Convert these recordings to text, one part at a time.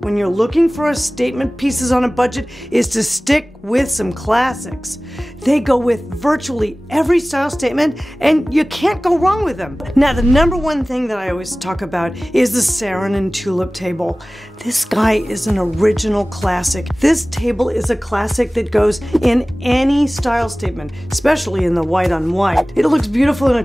when you're looking for a statement pieces on a budget is to stick with some classics. They go with virtually every style statement and you can't go wrong with them. Now the number one thing that I always talk about is the Saarinen Tulip table. This guy is an original classic. This table is a classic that goes in any style statement, especially in the white on white. It looks beautiful in a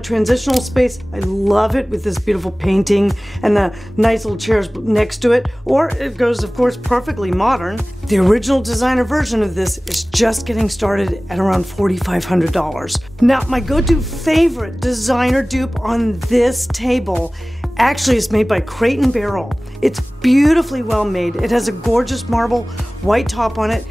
transitional space. I love it with this beautiful painting and the nice little chairs next to it, or it goes of course perfectly modern. The original designer version of this is just getting started at around $4,500. Now, my go-to favorite designer dupe on this table actually is made by Crate and Barrel. It's beautifully well made. It has a gorgeous marble white top on it,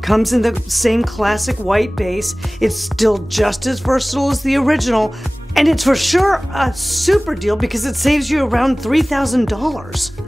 comes in the same classic white base. It's still just as versatile as the original, and it's for sure a super deal because it saves you around $3,000.